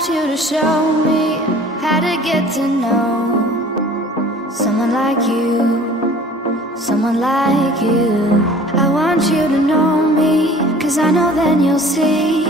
want you to show me how to get to know someone like you, someone like you. I want you to know me, cause I know then you'll see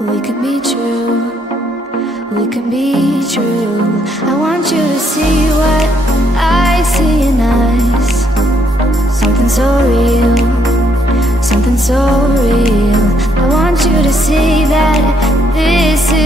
we could be true,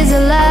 is a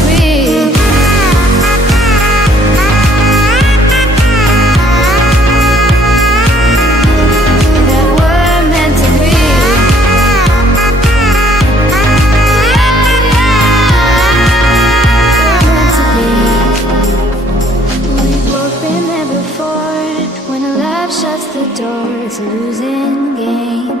the door, it's a losing game.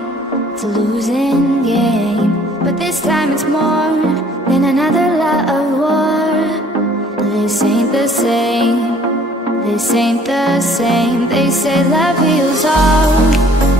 It's a losing game. But this time it's more than another lot of war. This ain't the same. This ain't the same. They say love heals all.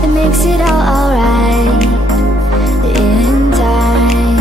It makes it all alright. In time.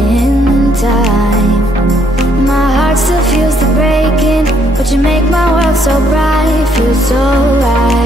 In time. My heart still feels the breaking, but you make my world so bright. Feels so right,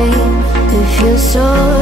it feels so